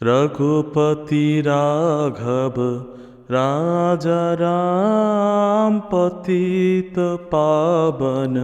रघुपति राघव राजा राम पतित पावन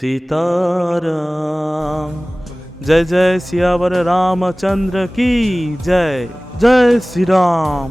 सीताराम जय जय सियावर रामचंद्र की জয় জয় শ্রীরাম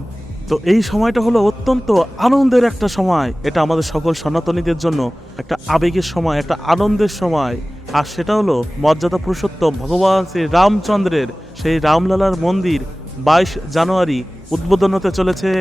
তো এই সময়টা হলো অত্যন্ত আনন্দের একটা সময় এটা আমাদের সকল সনাতনীদের জন্য একটা আবেগের সময় একটা আনন্দের সময় আর সেটা হলো মর্যাদা পুরুষোত্তম ভগবান শ্রী রামচন্দ্রের সেই রামলালার মন্দির বাইশ জানুয়ারি উদ্বোধন হতে চলেছে।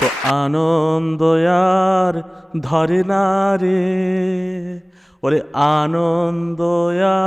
তো আনন্দ আর ধরে না রে। ওরে আনন্দ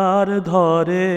আর ধরে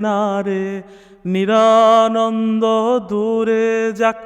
না রে। নিরানন্দ দূরে যাক,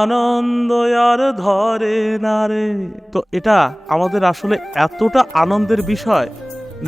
আনন্দ আর ধরে না রে। তো এটা আমাদের আসলে এতটা আনন্দের বিষয়,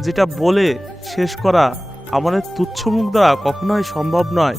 যেটা বলে শেষ করা আমাদের তুচ্ছ মুখ দ্বারা কখনোই সম্ভব নয়।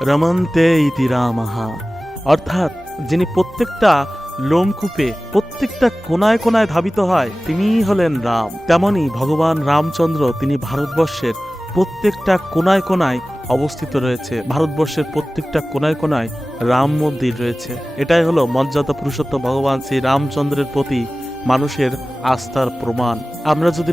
রমন্তে ইতি রামাহা। অর্থাৎ যিনি প্রত্যেকটা লোমকূপে, প্রত্যেকটা কোনায় কোনায় ধাবিত হয়, তিনিই হলেন রাম। তেমনি ভগবান রামচন্দ্র তিনি ভারতবর্ষের প্রত্যেকটা কোনায় কোনায় অবস্থিত রয়েছে। ভারতবর্ষের প্রত্যেকটা কোনায় কোনায় রাম মন্দির রয়েছে। এটাই হলো মর্যাদা পুরুষোত্তম ভগবান শ্রী রামচন্দ্রের প্রতি মানুষের আস্থার প্রমাণ। আমরা যদি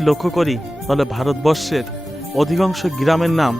লক্ষ্য করি, তাহলে ভারতবর্ষের অধিকাংশ গ্রামের নাম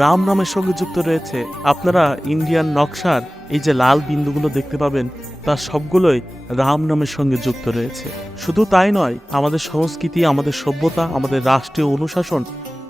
রাম নামের সঙ্গে যুক্ত রয়েছে। আপনারা ইন্ডিয়ান নকশার এই যে লাল বিন্দুগুলো দেখতে পাবেন তার সবগুলোই রাম নামের সঙ্গে যুক্ত রয়েছে। শুধু তাই নয়, আমাদের সংস্কৃতি, আমাদের সভ্যতা, আমাদের রাষ্ট্রীয় অনুশাসন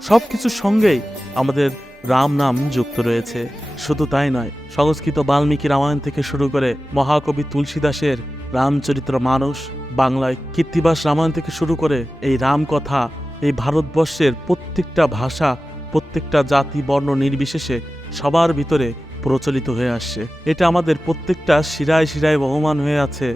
সব কিছুর সঙ্গেই আমাদের রাম নাম যুক্ত রয়েছে। শুধু তাই নয়, সংস্কৃত বাল্মীকি রামায়ণ থেকে শুরু করে মহাকবি তুলসীদাসের রামচরিত্র মানুষ, বাংলায় কীর্তিবাস রামায়ণ থেকে শুরু করে এই রামকথা এই ভারতবর্ষের প্রত্যেকটা ভাষা, প্রত্যেকটা জাতি, বর্ণ নির্বিশেষে সবার ভিতরে প্রচলিত হয়ে আসছে। এটা আমাদের প্রত্যেকটা শিরায় শিরায় বহমান হয়ে আছে।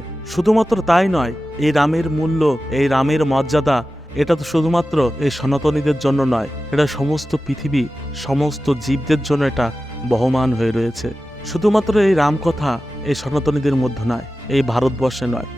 শুধুমাত্র তাই নয়, এই রামের মূল্য, এই রামের মর্যাদা, এটা তো শুধুমাত্র এই সনাতনীদের জন্য নয়, এটা সমস্ত পৃথিবী, সমস্ত জীবদের জন্য এটা বহমান হয়ে রয়েছে। শুধুমাত্র এই রামকথা এই সনাতনীদের মধ্যে নয়, এই ভারতবর্ষে নয়।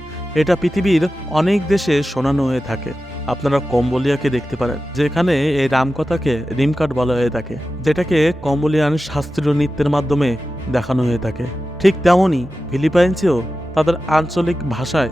এটা পৃথিবীর অনেক দেশে শোনানো হয়ে থাকে। আপনারা কম্বোলিয়াকে দেখতে পারেন, যেখানে এই রামকথাকে রিমকাট বলা হয়ে থাকে, যেটাকে কম্বোলিয়ান শাস্ত্রীয় নৃত্যের মাধ্যমে দেখানো হয়ে থাকে। ঠিক তেমনই ফিলিপাইন্সেও তাদের আঞ্চলিক ভাষায়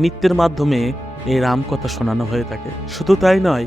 নৃত্যের মাধ্যমে এই রামকথা শোনানো হয়ে থাকে। শুধু তাই নয়,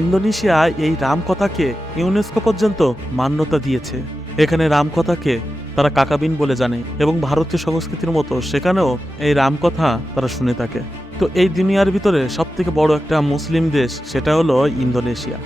ইন্দোনেশিয়া এই রামকথাকে ইউনেস্কো পর্যন্ত মান্যতা দিয়েছে। এখানে রামকথাকে তারা কাকাবিন বলে জানে এবং ভারতীয় সংস্কৃতির মতো সেখানেও এই রামকথা তারা শুনে থাকে। তো এই দুনিয়ার ভিতরে সব থেকে বড় একটা মুসলিম দেশ সেটা হলো ইন্দোনেশিয়া।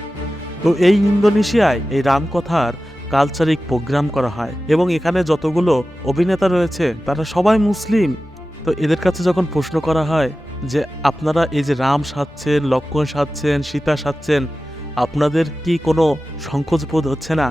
তো এই ইন্দোনেশিয়ায় এই রামকথার কালচারিক প্রোগ্রাম করা হয় এবং এখানে যতগুলো অভিনেতা রয়েছে তারা সবাই মুসলিম। তো এদের কাছে যখন প্রশ্ন করা হয় যে, আপনারা এই যে রাম সাজছেন লক্ষ্মণ সাজছেন সীতা সাজছেন আপনাদের কি কোনো সংকোচ বোধ হচ্ছে না?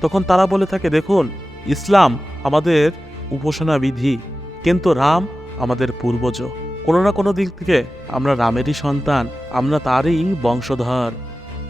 তখন তারা বলে থাকে, দেখুন, ইসলাম আমাদের উপাসনা বিধি কিন্তু রাম আমাদের পূর্বজ। কোনো না কোনো দিক থেকে আমরা রামেরই সন্তান, আমরা তারই বংশধর।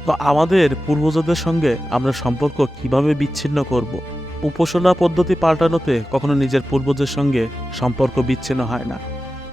তো আমাদের পূর্বজদের সঙ্গে আমরা সম্পর্ক কীভাবে বিচ্ছিন্ন করব। উপাসনা পদ্ধতি পাল্টানোতে কখনো নিজের পূর্বজের সঙ্গে সম্পর্ক বিচ্ছিন্ন হয় না।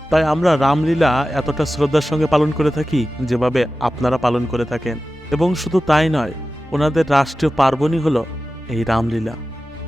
তাই আমরা রামলীলা এতটা শ্রদ্ধার সঙ্গে পালন করে থাকি যেভাবে আপনারা পালন করে থাকেন। এবং শুধু তাই নয়, ওনাদের রাষ্ট্রীয় পার্বণই হলো এই রামলীলা।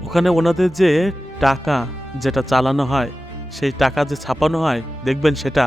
ওখানে ওনাদের যে টাকা যেটা চালানো হয় সেই টাকা যে ছাপানো হয়, দেখবেন সেটা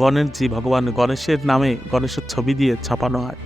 গণেশজি ভগবান গণেশের নামে গণেশের ছবি দিয়ে ছাপানো হয়।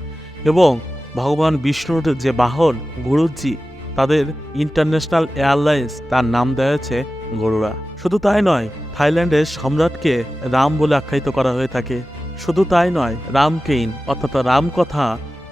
এবং ভগবান বিষ্ণুর যে বাহন, গরুজি, তাদের ইন্টারন্যাশনাল এয়ারলাইন্স তার নাম দেওয়া হয়েছে গরুড়া শুধু তাই নয়, থাইল্যান্ডের সম্রাটকে রাম বলে আখ্যায়িত করা হয়ে থাকে। শুধু তাই নয় রামকেইন অর্থাৎ রামকথা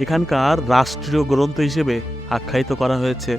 এখানকার রাষ্ট্রীয় গ্রন্থ হিসেবে আখ্যায়িত করা হয়েছে।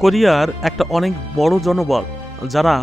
কোরিয়ার একটা অনেক বড় জনবল, যারা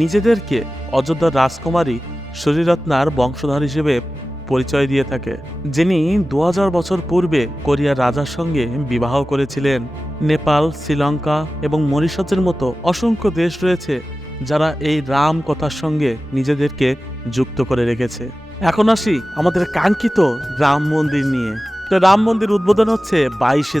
নিজেদেরকে অযোধ্যার রাজকুমারী শরীরত্নার বংশধর হিসেবে পরিচয় দিয়ে থাকে, যিনি দু হাজার বছর পূর্বে কোরিয়ার রাজার সঙ্গে বিবাহ করেছিলেন। নেপাল, শ্রীলঙ্কা এবং মরিশাসের মতো অসংখ্য দেশ রয়েছে যারা এই রাম কথার সঙ্গে নিজেদেরকে যুক্ত করে রেখেছে। এখন আসি আমাদের কাঙ্ক্ষিত রাম মন্দির নিয়ে। তো রাম মন্দির উদ্বোধন হচ্ছে বাইশে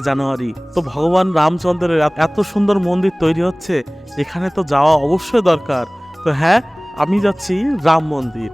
জানুয়ারি। তো ভগবান রামচন্দ্রের এত- এত সুন্দর মন্দির তৈরি হচ্ছে, এখানে তো যাওয়া অবশ্যই দরকার। তো হ্যাঁ আমি যাচ্ছি রাম মন্দির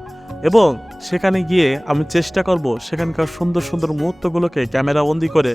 এবং সেখানে গিয়ে আমি চেষ্টা করব সেখানকার সুন্দর সুন্দর মুহূর্তগুলোকে ক্যামেরা বন্দি করে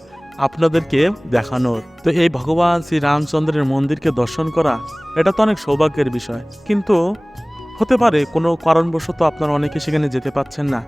আপনাদেরকে দেখানোর। তো এই ভগবান শ্রী রামচন্দ্রের মন্দিরকে দর্শন করা, এটা তো অনেক সৌভাগ্যের বিষয়। কিন্তু হতে পারে কোনো কারণবশত আপনারা অনেকে সেখানে যেতে পাচ্ছেন না।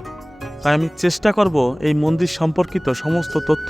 তাই আমি চেষ্টা করব এই মন্দির সম্পর্কিত সমস্ত তথ্য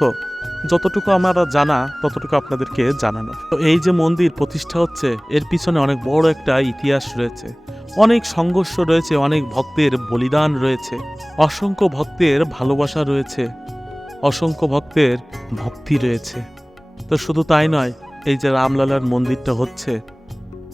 যতটুকু আমার জানা ততটুকু আপনাদেরকে জানানো তো এই যে মন্দির প্রতিষ্ঠা হচ্ছে, এর পিছনে অনেক বড় একটা ইতিহাস রয়েছে। অনেক সংঘর্ষ রয়েছে, অনেক ভক্তের বলিদান রয়েছে, অসংখ্য ভক্তের ভালোবাসা রয়েছে, অসংখ্য ভক্তের ভক্তি রয়েছে। তো শুধু তাই নয়, এই যে রামলালার মন্দিরটা হচ্ছে,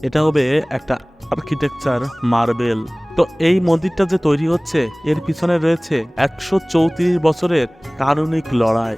এটা হবে একটা আর্কিটেকচার মার্বেল তো এই মন্দিরটা যে তৈরি হচ্ছে, এর পিছনে রয়েছে একশো চৌত্রিশ বছরের কারণিক লড়াই।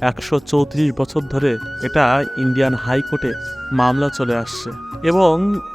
একশো চৌত্রিশ বছর ধরে এটা ইন্ডিয়ান হাইকোর্টে মামলা চলে আসছে। এবং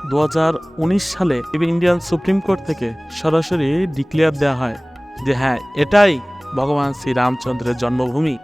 দু হাজার উনিশ সালে ইন্ডিয়ান সুপ্রিম কোর্ট থেকে সরাসরি ডিক্লেয়ার দেওয়া হয় যে হ্যাঁ এটাই ভগবান শ্রীরামচন্দ্রের জন্মভূমি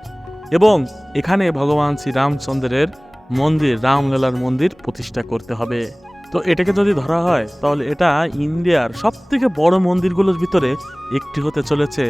এবং এখানে ভগবান শ্রী রামচন্দ্রের মন্দির, রামলালার মন্দির প্রতিষ্ঠা করতে হবে। তো এটাকে যদি ধরা হয়, তাহলে এটা ইন্ডিয়ার সব থেকে বড় মন্দিরগুলোর ভিতরে একটি হতে চলেছে।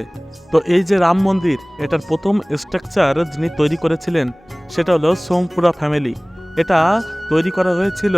তো এই যে রাম মন্দির, এটার প্রথম স্ট্রাকচার যিনি তৈরি করেছিলেন, সেটা হলো সোমপুরা ফ্যামিলি এটা তৈরি করা হয়েছিল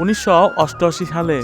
উনিশশো অষ্টআশি সালে।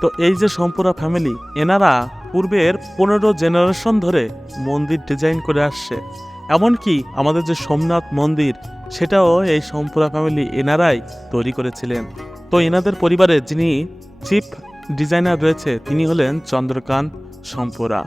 তো এই যে সোমপুরা ফ্যামিলি এনারা পূর্বের পনেরো জেনারেশন ধরে মন্দির ডিজাইন করে আসছে। এমনকি আমাদের যে সোমনাথ মন্দির, সেটাও এই সোমপুরা ফ্যামিলি এনারাই তৈরি করেছিলেন। তো এনাদের পরিবারে যিনি চিফ ডিজাইনার রয়েছে, তিনি হলেন চন্দ্রকান্ত সম্পুরা।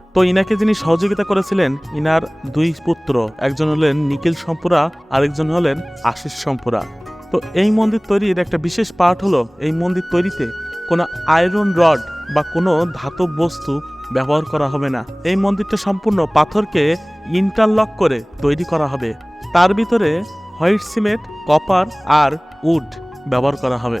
তো ইনাকে যিনি সহযোগিতা করেছিলেন, ইনার দুই পুত্র, একজন হলেন নিখিল সম্পুরা, আরেকজন হলেন আশিস সম্পুরা। তো এই মন্দির তৈরির একটা বিশেষ পার্ট হলো, এই মন্দির তৈরিতে কোনো আয়রন রড বা কোনো ধাতব বস্তু ব্যবহার করা হবে না। এই মন্দিরটা সম্পূর্ণ পাথরকে ইন্টারলক করে তৈরি করা হবে। তার ভিতরে হোয়াইট সিমেন্ট, কপার আর উড ব্যবহার করা হবে।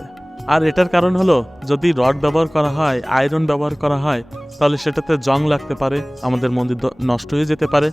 আর এটার কারণ হলো, যদি রড ব্যবহার করা হয়, আয়রন ব্যবহার করা হয়, তাহলে সেটাতে জং লাগতে পারে, আমাদের মন্দির নষ্ট হয়ে যেতে পারে।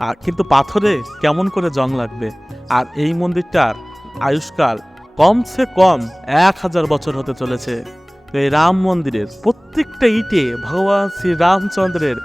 আর কিন্তু পাথরে কেমন করে জং লাগবে? আর এই মন্দিরটার আয়ুষ্কাল কমসে কম এক হাজার বছর হতে চলেছে। এই রাম মন্দিরের প্রত্যেকটা ইটে ভগবান শ্রী রামচন্দ্রের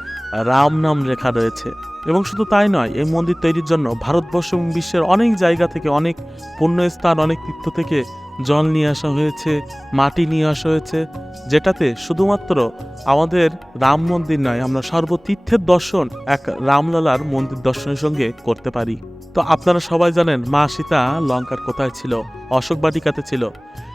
রাম নাম লেখা রয়েছে। এবং শুধু তাই নয়, এই মন্দির তৈরির জন্য ভারতবর্ষ এবং বিশ্বের অনেক জায়গা থেকে অনেক পুণ্যস্থান, অনেক তীর্থ থেকে জল নিয়ে আসা হয়েছে, মাটি নিয়ে আসা হয়েছে, যেটাতে শুধুমাত্র আমাদের রাম মন্দির নয়, আমরা সর্বতীর্থের দর্শন এক রামলালার মন্দির দর্শনের সঙ্গে করতে পারি। তো আপনারা সবাই জানেন মা সীতা লঙ্কার কোথায় ছিল, অশোক বাটিকাতে ছিল।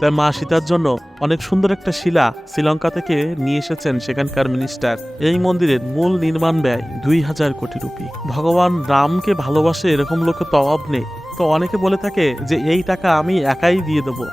তাই মা সীতার জন্য অনেক সুন্দর একটা শিলা শ্রীলঙ্কা থেকে নিয়ে এসেছেন সেখানকার মিনিস্টার এই মন্দিরের মূল নির্মাণ ব্যয় দুই হাজার কোটি রুপি। ভগবান রামকে ভালোবাসে এরকম লোকের তো অভাব নেই। তো অনেকে বলে থাকে যে, এই টাকা আমি একাই দিয়ে দেবো।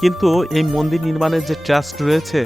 কিন্তু এই মন্দির নির্মাণের যে ট্রাস্ট রয়েছে,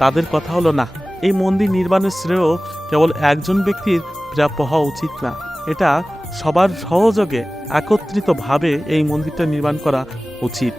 তাদের কথা হলো না। এই মন্দির নির্মাণের শ্রেয় কেবল একজন ব্যক্তির প্রাপ্য হওয়া উচিত না। এটা সবার সহযোগে একত্রিতভাবে এই মন্দিরটা নির্মাণ করা উচিত।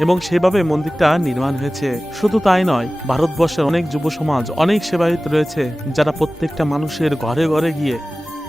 এবং সেভাবে মন্দিরটা নির্মাণ হয়েছে। শুধু তাই নয়, ভারতবর্ষের অনেক যুব সমাজ, অনেক সেবায়িত রয়েছে, যারা প্রত্যেকটা মানুষের ঘরে ঘরে গিয়ে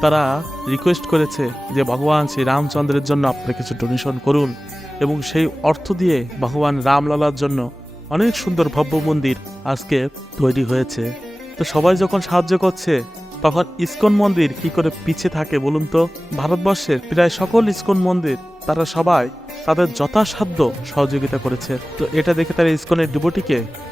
তারা রিকোয়েস্ট করেছে যে ভগবান শ্রী রামচন্দ্রের জন্য আপনারা কিছু ডোনেশন করুন এবং সেই অর্থ দিয়ে ভগবান রামলালার জন্য অনেক সুন্দর ভব্য মন্দির আজকে তৈরি হয়েছে। তো সবাই যখন সাহায্য করছে তখন ইস্কন মন্দির কি করে পিছে থাকে বলুন তো? ভারতবর্ষের প্রায় সকল ইস্কন মন্দির, তারা সবাই তাদের যথাসাধ্য সহযোগিতা করেছে। তো এটা দেখে তারা ইস্কনের ডিবোটিকে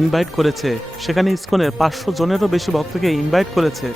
ইনভাইট করেছে। সেখানে ইস্কনের পাঁচশো জনেরও বেশি ভক্তকে ইনভাইট করেছে।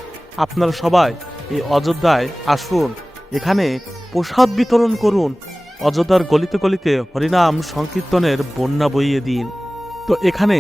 আপনারা সবাই এই অযোধ্যায় আসুন। এখানে প্রসাদ বিতরণ করুন। অযোধ্যার গলিতে গলিতে হরিনাম সংকীর্তনের বন্যা বইয়ে দিন। তো এখানে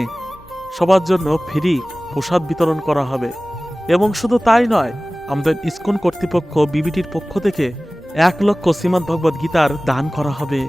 সবার জন্য ফ্রি প্রসাদ বিতরণ করা হবে। এবং শুধু তাই নয়, আমাদের ইসকন কর্তৃপক্ষ বিবিটির পক্ষ থেকে এক লক্ষ শ্রীমদ্ ভগবত গীতার দান করা হবে।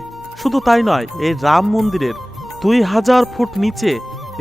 শুধু তাই নয়, এই রাম মন্দিরের দুই হাজার ফুট নিচে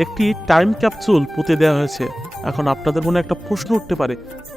একটি টাইম ক্যাপসুল পুঁতে দেওয়া হয়েছে। এখন আপনাদের মনে একটা প্রশ্ন উঠতে পারে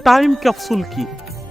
টাইম ক্যাপসুল কি?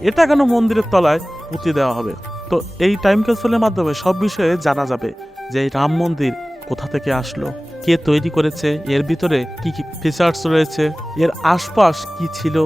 এটা কেন মন্দিরের তলায় পুঁতে দেওয়া হবে? তো এই টাইম ক্যাপসুলের মাধ্যমে সব বিষয়ে জানা যাবে যে এই রাম মন্দির কোথা থেকে আসলো। কে তৈরি করেছে? এর ভিতরে কি কি ফিচার্স রয়েছে? এর আশপাশ কি ছিল?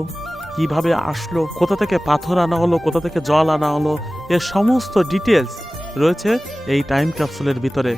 কীভাবে আসলো? কোথা থেকে পাথর আনা হলো? কোথা থেকে জল আনা হলো? এর সমস্ত ডিটেলস রয়েছে এই টাইম ক্যাপসুলের ভিতরে।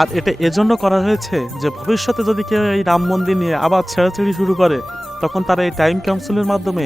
আর এটা এজন্য করা হয়েছে যে ভবিষ্যতে যদি কেউ এই রাম মন্দির নিয়ে আবার ছেড়াছেড়ি শুরু করে, তখন তারা এই টাইম ক্যাপসুলের মাধ্যমে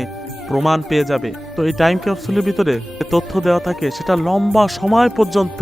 প্রমাণ পেয়ে যাবে। তো এই টাইম ক্যাপসুলের ভিতরে তথ্য দেওয়া থাকে, সেটা লম্বা সময় পর্যন্ত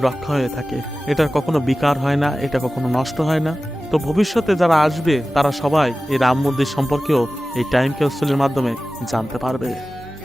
রক্ষা হয়ে থাকে। এটার কখনো বিকার হয় না, এটা কখনো নষ্ট হয় না। তো ভবিষ্যতে যারা আসবে, তারা সবাই এই রাম মন্দির সম্পর্কেও, এই টাইম ক্যাপসুলের মাধ্যমে জানতে পারবে।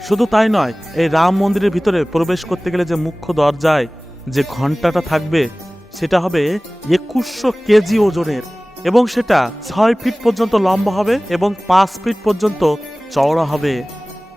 শুধু তাই নয়, এই রাম মন্দিরের ভিতরে প্রবেশ করতে গেলে যে মুখ্য দরজায় যে ঘন্টাটা থাকবে, সেটা হবে একুশশো কেজি ওজনের। এবং সেটা ছয় ফিট পর্যন্ত লম্বা হবে এবং পাঁচ ফিট পর্যন্ত চওড়া হবে।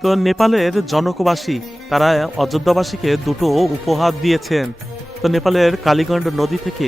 তো নেপালের জনকবাসী, তারা অযোধ্যাবাসীকে দুটো উপহার দিয়েছেন। তো নেপালের কালীগণ্ড নদী থেকে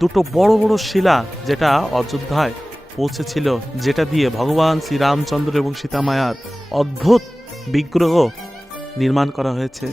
দুটো বড় বড় শিলা যেটা অযোধ্যায় পৌঁছেছিল, যেটা দিয়ে ভগবান শ্রীরামচন্দ্র এবং সীতামায়ার অদ্ভুত বিগ্রহ নির্মাণ করা হয়েছে।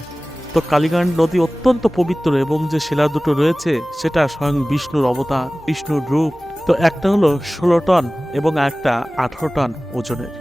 তো কালীগঞ্জ নদী অত্যন্ত পবিত্র এবং যে শিলা দুটো রয়েছে, সেটা স্বয়ং বিষ্ণুর অবতার, বিষ্ণুর রূপ। তো একটা হলো ষোলো টন এবং একটা আঠারো টন ওজনের।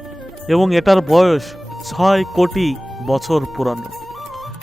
এবং এটার বয়স ছয় কোটি বছর পুরানো।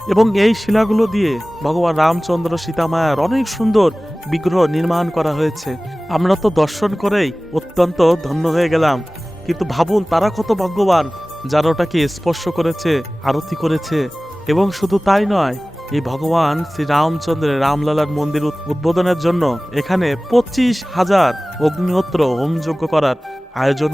এবং এই শিলাগুলো দিয়ে ভগবান রামচন্দ্র সীতামায়ার অনেক সুন্দর বিগ্রহ নির্মাণ করা হয়েছে। আমরা তো দর্শন করেই অত্যন্ত ধন্য হয়ে গেলাম। কিন্তু ভাবুন, তারা কত ভাগ্যবান, যারা ওটাকে স্পর্শ করেছে, আরতি করেছে। এবং শুধু তাই নয়, এই ভগবান শ্রী রামচন্দ্রের রামলালার মন্দির উদ্বোধনের জন্য এখানে পঁচিশ হাজার অগ্নিহোত্র হোমযজ্ঞ করার আয়োজন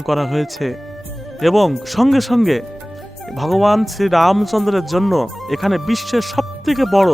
করা হয়েছে। এবং সঙ্গে সঙ্গে ভগবান শ্রী রামচন্দ্রের জন্য এখানে বিশ্বের সবথেকে বড়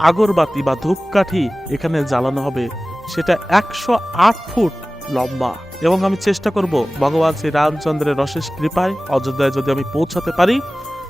আগরবাতি বা ধূপকাঠি এখানে জ্বালানো হবে। সেটা একশো আট ফুট লম্বা। এবং আমি চেষ্টা করব ভগবান শ্রী রামচন্দ্রের অশেষ কৃপায়, অযোধ্যায় যদি আমি পৌঁছাতে পারি,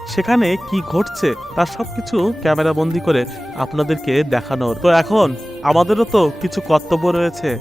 সেখানে কি ঘটছে তার সবকিছু ক্যামেরা বন্দি করে আপনাদেরকে দেখানোর। তো এখন আমাদেরও তো কিছু কর্তব্য রয়েছে।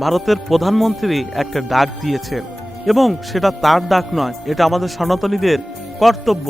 ভারতের প্রধানমন্ত্রী একটা ডাক দিয়েছেন। এবং সেটা তার ডাক নয়, এটা আমাদের সনাতনীদের কর্তব্য।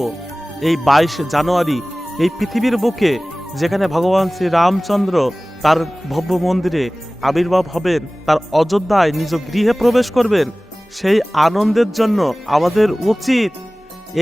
এই বাইশে জানুয়ারি এই পৃথিবীর বুকে যেখানে ভগবান শ্রী রামচন্দ্র তার ভব্য মন্দিরে আবির্ভাব হবেন, তার অযোধ্যায় নিজ গৃহে প্রবেশ করবেন, সেই আনন্দের জন্য আমাদের উচিত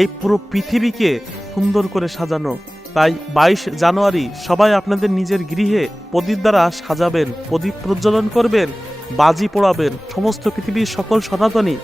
এই পুরো পৃথিবীকে সুন্দর করে সাজানো। তাই বাইশ জানুয়ারি সবাই আপনাদের নিজের গৃহে প্রদীপ দ্বারা সাজাবেন, প্রদীপ প্রজ্বলন করবেন, বাজি পোড়াবেন, সমস্ত পৃথিবীর সকল সনাতনী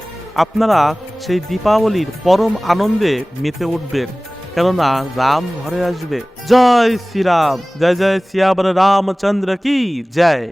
আপনারা সেই দীপাবলির পরম আনন্দে মেতে উঠবেন। কেননা রাম ঘরে আসবে। জয় শ্রীরাম। জয় জয় শ্রীয়াবর রামচন্দ্র কি? জয়।